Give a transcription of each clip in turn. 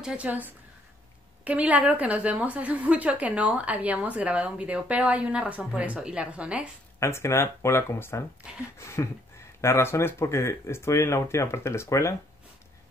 Muchachos, qué milagro que nos vemos. Hace mucho que no habíamos grabado un video, pero hay una razón por eso y la razón es... Antes que nada, hola, ¿cómo están? la razón es porque estoy en la última parte de la escuela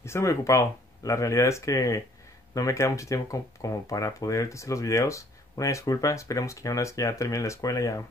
y estoy muy ocupado. La realidad es que no me queda mucho tiempo como, para poder hacer los videos. Una disculpa, esperemos que una vez que ya termine la escuela ya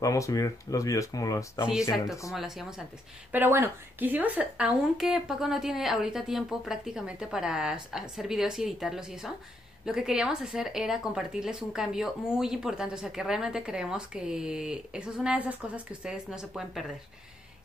podamos subir los videos como lo estamos sí, exacto, como lo hacíamos antes. Pero bueno, quisimos, aunque Paco no tiene ahorita tiempo prácticamente para hacer videos y editarlos y eso, lo que queríamos hacer era compartirles un cambio muy importante, o sea, que realmente creemos que eso es una de esas cosas que ustedes no se pueden perder.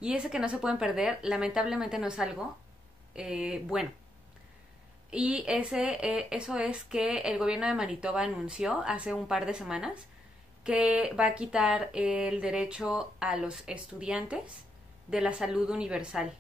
Y ese que no se pueden perder, lamentablemente no es algo eh, bueno. Y ese, eh, eso es que el gobierno de Manitoba anunció hace un par de semanas que va a quitar el derecho a los estudiantes de la salud universal,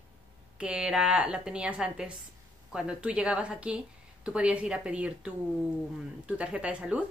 que era la tenías antes. Cuando tú llegabas aquí, tú podías ir a pedir tu, tu tarjeta de salud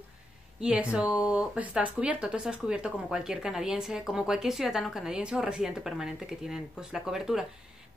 y eso pues estabas cubierto, tú estabas cubierto como cualquier canadiense, como cualquier ciudadano canadiense o residente permanente que tienen pues la cobertura.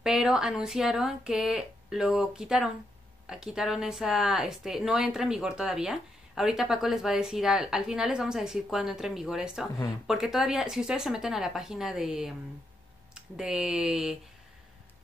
Pero anunciaron que lo quitaron, quitaron esa este no entra en vigor todavía Ahorita Paco les va a decir, al, al final les vamos a decir cuándo entra en vigor esto, porque todavía, si ustedes se meten a la página de, de,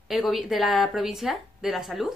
el de la provincia de la salud,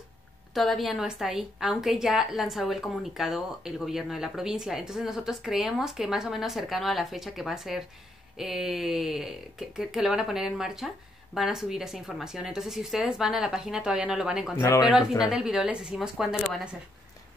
todavía no está ahí, aunque ya lanzó el comunicado el gobierno de la provincia. Entonces nosotros creemos que más o menos cercano a la fecha que va a ser, eh, que, que, lo van a poner en marcha, van a subir esa información. Entonces si ustedes van a la página todavía no lo van a encontrar, pero al final del video les decimos cuándo lo van a hacer.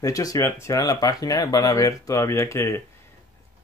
De hecho, si van, si van a la página, van a ver todavía que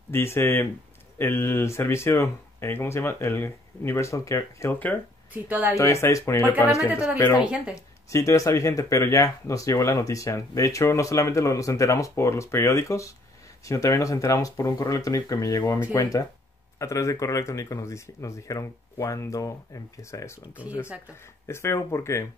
dice el servicio, eh, ¿cómo se llama? El Universal Care, Healthcare. Sí, todavía. Todavía está disponible Porque para realmente todavía está vigente. Sí, todavía está vigente, pero ya nos llegó la noticia. De hecho, no solamente nos enteramos por los periódicos, sino también nos enteramos por un correo electrónico que me llegó a mi cuenta. A través del correo electrónico nos, nos dijeron cuándo empieza eso. Entonces, sí, exacto. es feo porque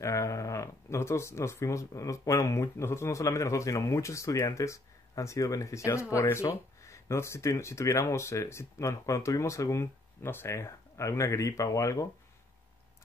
Ah, nosotros nos fuimos, bueno, nosotros no solamente nosotros, sino muchos estudiantes han sido beneficiados por eso. Nosotros si, tuviéramos, eh, bueno, cuando tuvimos algún, no sé, alguna gripa o algo,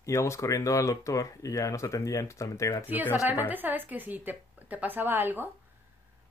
íbamos corriendo al doctor y ya nos atendían totalmente gratis. Sí, o sea, realmente sabes que si te, te, pasaba algo,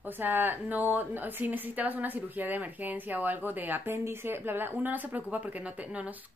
o sea, no, si necesitabas una cirugía de emergencia o algo de apéndice, bla, bla, uno no se preocupa porque no, te, no nos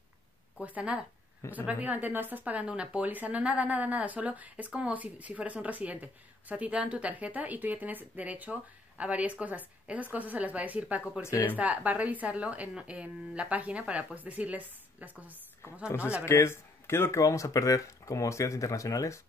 cuesta nada. O sea, prácticamente no estás pagando una póliza, no, nada, nada, nada. Solo es como si, si fueras un residente. O sea, a ti te dan tu tarjeta y tú ya tienes derecho a varias cosas. Esas cosas se las va a decir Paco porque él está, va a revisarlo en, en la página para pues decirles las cosas como son, ¿no? La. ¿qué es, ¿qué es lo que vamos a perder como estudiantes internacionales?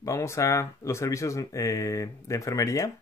Vamos a los servicios eh, de enfermería,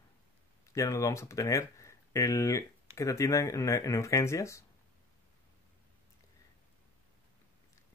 ya no los vamos a tener. El que te atiendan en urgencias,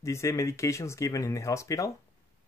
Dice medications given in the hospital.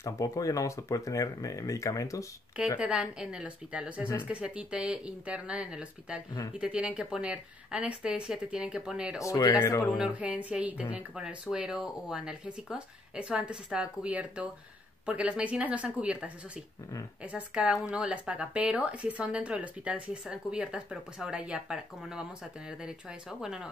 Tampoco, ya no vamos a poder tener medicamentos. ¿Qué te dan en el hospital? O sea, eso es que si a ti te internan en el hospital y te tienen que poner anestesia, te tienen que poner, o llegaste por una urgencia y te tienen que poner suero o analgésicos, eso antes estaba cubierto, porque las medicinas no están cubiertas, eso sí. Esas cada uno las paga, pero si son dentro del hospital sí están cubiertas, pero pues ahora ya, para como no vamos a tener derecho a eso, bueno, no,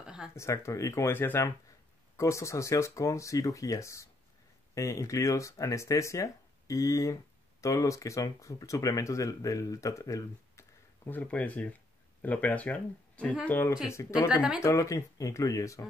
ajá. Exacto, y como decía Sam, costos asociados con cirugías, eh, incluidos anestesia y todos los que son suplementos del, del, ¿cómo se le puede decir? De la operación. Sí, todo, lo que, todo, lo que, incluye eso.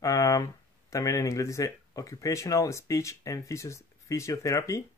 también en inglés dice Occupational Speech and Physiotherapy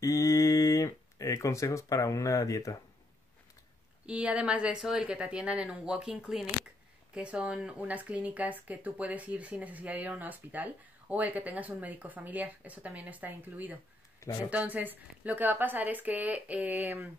y eh, consejos para una dieta. Y además de eso, el que te atiendan en un walking clinic que son unas clínicas que tú puedes ir sin necesidad de ir a un hospital, o el que tengas un médico familiar, eso también está incluido. Entonces, lo que va a pasar es que em,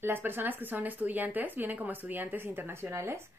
las personas que son estudiantes, vienen como estudiantes internacionales,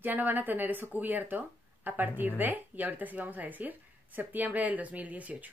ya no van a tener eso cubierto a partir de, y ahorita sí vamos a decir, septiembre del 2018.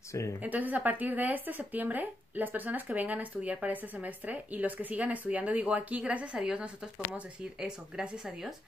Sí. Entonces, a partir de este septiembre, las personas que vengan a estudiar para este semestre y los que sigan estudiando, digo, aquí, gracias a Dios, nosotros podemos decir eso, gracias a Dios,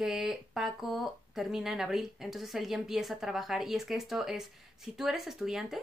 que Paco termina en abril, entonces él ya empieza a trabajar y es que esto es, si tú eres estudiante,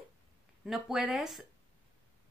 no puedes,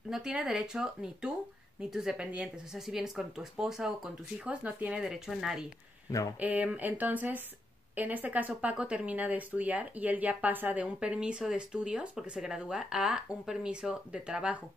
no tiene derecho ni tú ni tus dependientes, o sea, si vienes con tu esposa o con tus hijos, no tiene derecho nadie. No. Em, entonces, en este caso, Paco termina de estudiar y él ya pasa de un permiso de estudios, porque se gradúa, a un permiso de trabajo.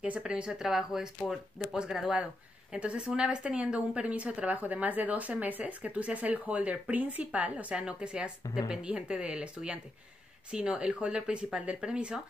que ese permiso de trabajo es por de posgraduado. Entonces, una vez teniendo un permiso de trabajo de más de 12 meses, que tú seas el holder principal, o sea, no que seas dependiente del estudiante, sino el holder principal del permiso,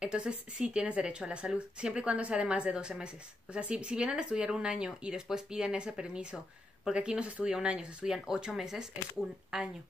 entonces sí tienes derecho a la salud, siempre y cuando sea de más de 12 meses. O sea, si, si vienen a estudiar un año y después piden ese permiso, porque aquí no se estudia un año, se estudian ocho meses, es un año.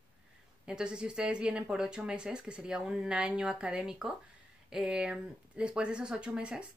Entonces, si ustedes vienen por ocho meses, que sería un año académico, eh, después de esos ocho meses,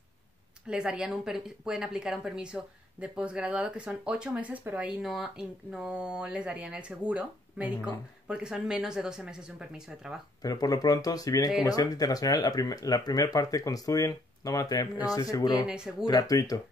les darían un pueden aplicar un permiso de posgraduado que son ocho meses, pero ahí no, no les darían el seguro médico porque son menos de 12 meses de un permiso de trabajo. Pero por lo pronto, si vienen como estudiante internacional, la, la primera parte cuando estudien no van a tener ese seguro, gratuito.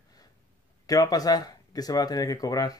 ¿Qué va a pasar? ¿Qué se va a tener que cobrar?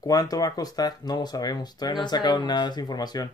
¿Cuánto va a costar? No lo sabemos. Todavía no, han sacado nada de esa información.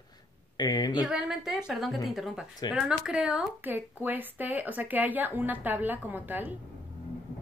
Eh, y realmente, perdón que te interrumpa, pero no creo que cueste, o sea, que haya una tabla como tal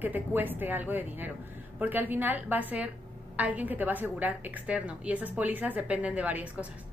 que te cueste algo de dinero porque al final va a ser alguien que te va a asegurar externo y esas pólizas dependen de varias cosas.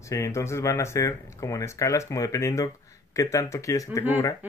Sí, entonces van a ser como en escalas, como dependiendo qué tanto quieres que te cubra,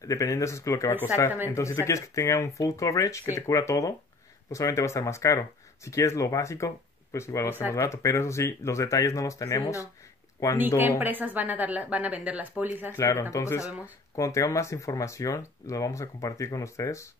dependiendo de eso es lo que va a costar. Entonces, si tú quieres que tenga un full coverage, que te cubra todo, pues obviamente va a estar más caro. Si quieres lo básico, pues igual va a ser más barato, pero eso sí, los detalles no los tenemos. Cuando... Ni qué empresas van a dar van a vender las pólizas. Claro, entonces cuando tengamos más información lo vamos a compartir con ustedes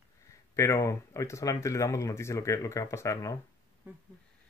pero ahorita solamente le damos la noticia de lo que, lo que va a pasar, ¿no?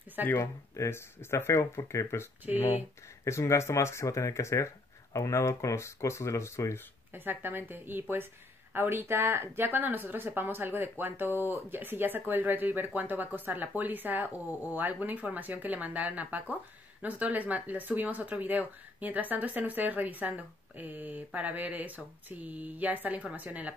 Exacto. Digo, es, está feo porque pues no, es un gasto más que se va a tener que hacer aunado con los costos de los estudios. Exactamente. Y pues ahorita, ya cuando nosotros sepamos algo de cuánto, si ya sacó el Red River, cuánto va a costar la póliza o, alguna información que le mandaran a Paco, nosotros les, les, subimos otro video. Mientras tanto estén ustedes revisando eh, para ver eso, si ya está la información en la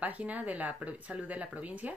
página de la salud de la provincia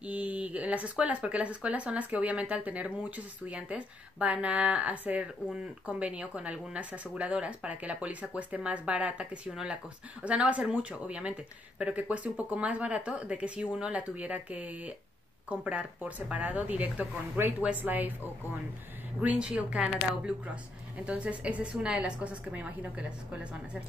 y en las escuelas, porque las escuelas son las que obviamente al tener muchos estudiantes van a hacer un convenio con algunas aseguradoras para que la póliza cueste más barata que si uno la costa. O sea, no va a ser mucho, obviamente, pero que cueste un poco más barato de que si uno la tuviera que comprar por separado directo con Great West Life o con Green Shield Canada o Blue Cross. Entonces, esa es una de las cosas que me imagino que las escuelas van a hacer.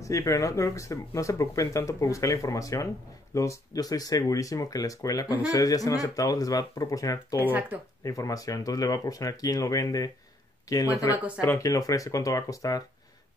Sí, pero no, no, se, no se preocupen tanto por buscar la información. Los, yo estoy segurísimo que la escuela, cuando ustedes ya estén aceptados, les va a proporcionar toda la información. Entonces, le va a proporcionar quién lo vende, quién, lo, perdón, quién lo ofrece, cuánto va a costar.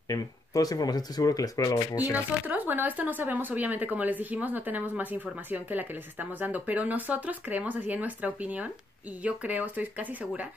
Em, toda esa información estoy seguro que la escuela lo va a proporcionar. Y nosotros, bueno, esto no sabemos, obviamente, como les dijimos, no tenemos más información que la que les estamos dando, pero nosotros creemos así en nuestra opinión, y yo creo, estoy casi segura,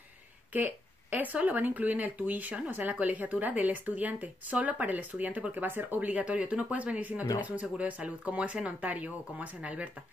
que eso lo van a incluir en el tuition, o sea, en la colegiatura del estudiante, solo para el estudiante porque va a ser obligatorio. Tú no puedes venir si no, tienes un seguro de salud, como es en Ontario o como es en Alberta.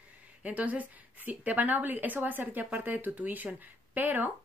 Entonces, si te van a obligar, eso va a ser ya parte de tu tuition, pero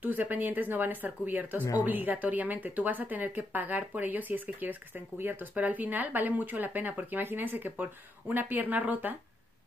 tus dependientes no van a estar cubiertos obligatoriamente. Tú vas a tener que pagar por ellos si es que quieres que estén cubiertos. Pero al final vale mucho la pena porque imagínense que por una pierna rota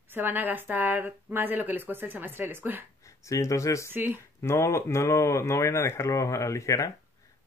se van a gastar más de lo que les cuesta el semestre de la escuela. Sí, entonces sí. No, no, lo, no vayan a dejarlo a la ligera.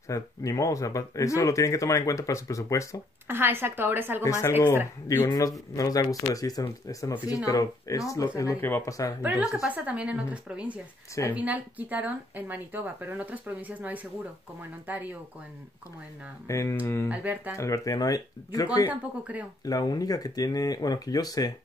O sea, ni modo, o sea, eso lo tienen que tomar en cuenta para su presupuesto. Ajá, exacto, ahora es algo más extra. Digo, no nos, no nos, da gusto decir estas noticias, pero es, lo, es lo que va a pasar. Pero es lo que pasa también en otras provincias. Al final quitaron en Manitoba, pero en otras provincias no hay seguro, como en Ontario, en, como en, um, en Alberta. Alberta ya no hay. Yukon tampoco creo. La única que tiene, bueno, que yo sé,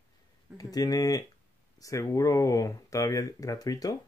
que tiene seguro todavía gratuito.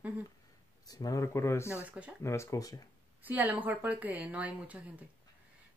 Si mal no recuerdo es... ¿Nueva Escocia? Nueva Escocia. Sí, a lo mejor porque no hay mucha gente.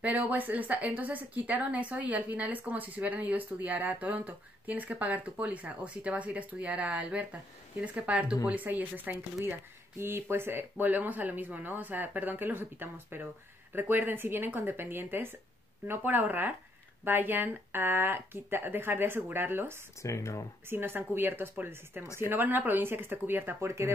Pero pues entonces quitaron eso y al final es como si se hubieran ido a estudiar a Toronto. Tienes que pagar tu póliza. O si te vas a ir a estudiar a Alberta, tienes que pagar tu póliza y esa está incluida. Y pues eh, volvemos a lo mismo, ¿no? O sea, perdón que lo repitamos, pero recuerden, si vienen con dependientes, no por ahorrar, vayan a dejar de asegurarlos no. si no están cubiertos por el sistema, si no van a una provincia que esté cubierta, porque de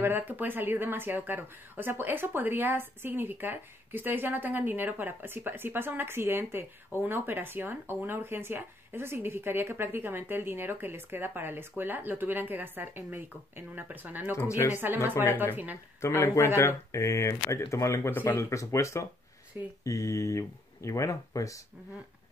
verdad que puede salir demasiado caro. O sea, eso podría significar que ustedes ya no tengan dinero para, si, si pasa un accidente o una operación o una urgencia, eso significaría que prácticamente el dinero que les queda para la escuela lo tuvieran que gastar en médico, en una persona. No conviene, sale más barato al final. Tómenlo en cuenta, eh, hay que tomarlo en cuenta para el presupuesto. Sí. Y, y bueno, pues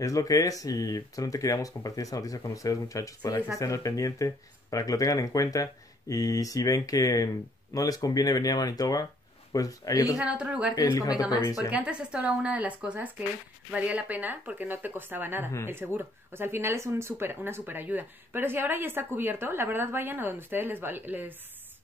es lo que es y solamente queríamos compartir esta noticia con ustedes muchachos para que estén al pendiente, para que lo tengan en cuenta y si ven que no les conviene venir a Manitoba, pues hay Elijan otras- otro lugar que les convenga más. provincia. Porque antes esto era una de las cosas que valía la pena porque no te costaba nada el seguro. O sea, al final es un super, una super ayuda. Pero si ahora ya está cubierto, la verdad vayan a donde ustedes les... les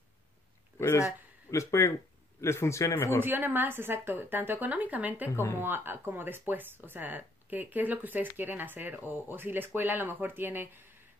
pues, o sea, les, les puede, les funcione mejor. funcione más, exacto, tanto económicamente como, a- como después. O sea, ¿qué, qué es lo que ustedes quieren hacer? O, o si la escuela a lo mejor tiene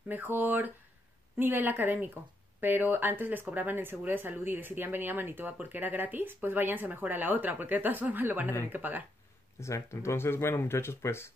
mejor nivel académico, pero antes les cobraban el seguro de salud y decidían venir a Manitoba porque era gratis, pues váyanse mejor a la otra, porque de todas formas lo van a tener que pagar. Exacto. Entonces, bueno, muchachos, pues,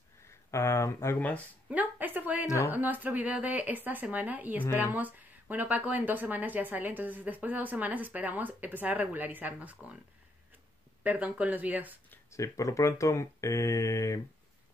¿algo más? No, este fue nuestro video de esta semana y esperamos, bueno, Paco en dos semanas ya sale, entonces después de dos semanas esperamos empezar a regularizarnos con, perdón, con los videos. Sí, por lo pronto, eh,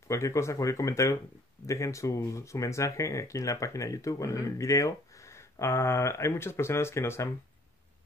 cualquier cosa, cualquier comentario, dejen su, su mensaje aquí en la página de YouTube o en el video. Ah, hay muchas personas que nos han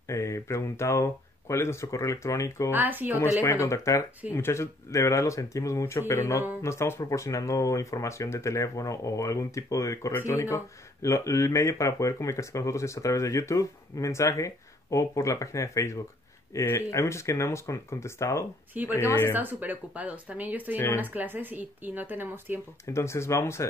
eh, preguntado cuál es nuestro correo electrónico, Ah, sí, cómo nos pueden contactar. Sí. Muchachos, de verdad lo sentimos mucho, Sí, pero no, no. no estamos proporcionando información de teléfono o algún tipo de correo electrónico. Lo- el medio para poder comunicarse con nosotros es a través de YouTube, un mensaje o por la página de Facebook. Eh, Sí. Hay muchos que no hemos con- contestado. Sí, porque hemos Eh, estado súper ocupados. También yo estoy sí. en unas clases y, y no tenemos tiempo. Entonces vamos a,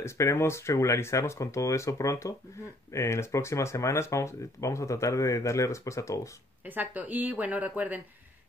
esperemos regularizarnos con todo eso pronto. Eh, en las próximas semanas vamos, vamos a tratar de darle respuesta a todos. Exacto. Y bueno, recuerden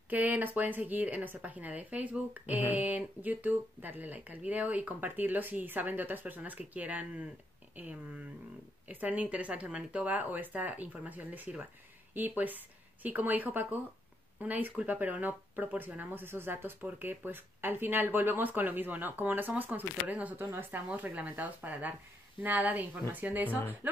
que nos pueden seguir en nuestra página de Facebook, en YouTube, darle like al video y compartirlo si saben de otras personas que quieran em, están interesados en Manitoba o esta información les sirva. Y pues, sí, como dijo Paco, una disculpa, pero no proporcionamos esos datos porque pues al final volvemos con lo mismo, ¿no? Como no somos consultores, nosotros no estamos reglamentados para dar nada de información de eso. Lo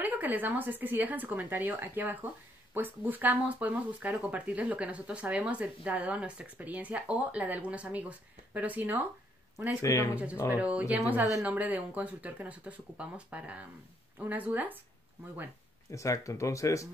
único que les damos es que si dejan su comentario aquí abajo, pues buscamos, podemos buscar o compartirles lo que nosotros sabemos de- dado nuestra experiencia o la de algunos amigos. Pero si no, una disculpa Sí, muchachos, no, pero ya hemos dado el nombre de un consultor que nosotros ocupamos para mm, unas dudas. Muy bueno. Exacto, entonces.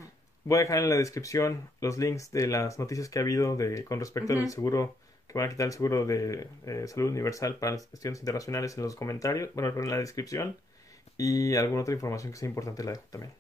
Voy a dejar en la descripción los links de las noticias que ha habido de, con respecto Ujú. al seguro, que van a quitar el seguro de eh, salud universal para los estudiantes internacionales en los comentarios, bueno, en la descripción y alguna otra información que sea importante la dejo también.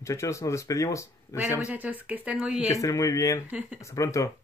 Muchachos, nos despedimos. Les Bueno deseamos muchachos, que estén muy bien. que estén muy bien. Hasta pronto.